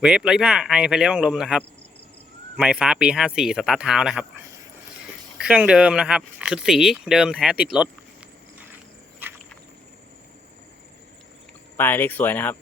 เวฟร้อยห้าไอไฟเลี้ยวลมนะครับ ไมฟ้าปีห้าสี่สตาร์ทเท้านะครับ เครื่องเดิมนะครับ ชุดสีเดิมแท้ติดรถป้ายเลขสวยนะครับ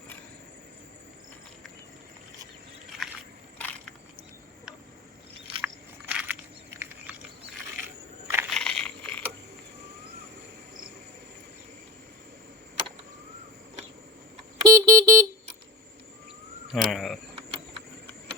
อ่า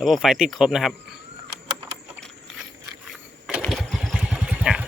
ระบบไฟติดครบนะครับ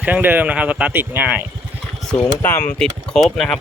เครื่องเดิมนะครับสตาร์ตติดง่าย สูงต่ำติดครบนะครับ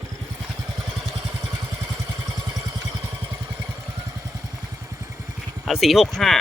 ภาษีหกห้า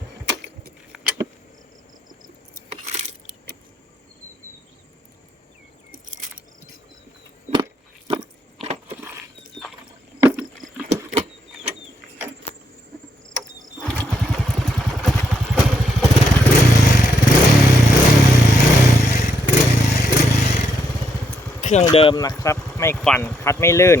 เครื่องเดิมนะครับ ไม่ควันคัดไม่ลื่น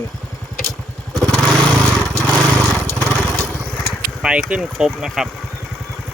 ไฟขึ้นครบนะครับ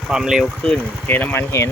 ความเร็วขึ้นเทน้ำมันเห็น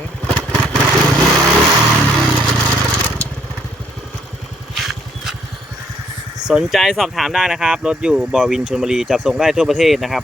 สนใจสอบถามได้นะครับ รถอยู่บ่อวินชลบุรีจัดส่งได้ทั่วประเทศนะครับ